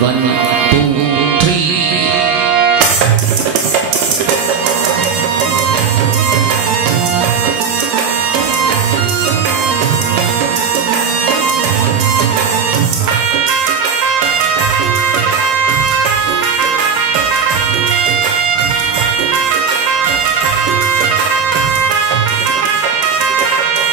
one